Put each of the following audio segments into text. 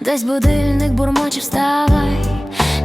Десь будильник бурмоче вставай,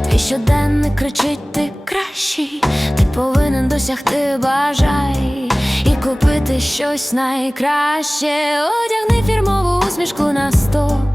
твій щоденник кричить ти кращий, ти повинен досягти бажай. І купити щось найкраще. Одягни фірмову усмішку на сток,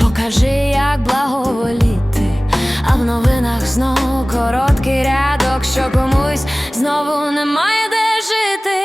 покажи, як благоволіти. Що комусь знову немає де жити.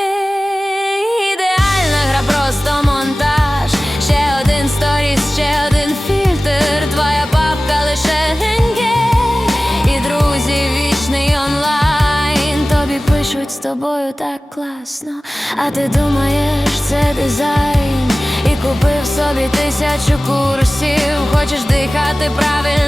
Ідеальна гра, просто монтаж. Ще один сторіс, ще один фільтр. Твоя папка лише генгей І друзі, вічний онлайн. Тобі пишуть з тобою так класно. А ти думаєш, це дизайн. І купив собі тисячу курсів. Хочеш дихати правильно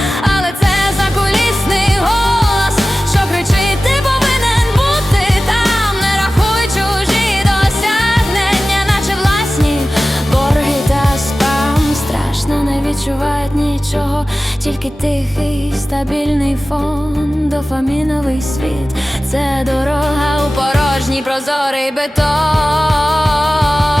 Відчувати нічого, тільки тихий стабільний фон, дофаміновий світ. Це дорога у порожній прозорий бетон.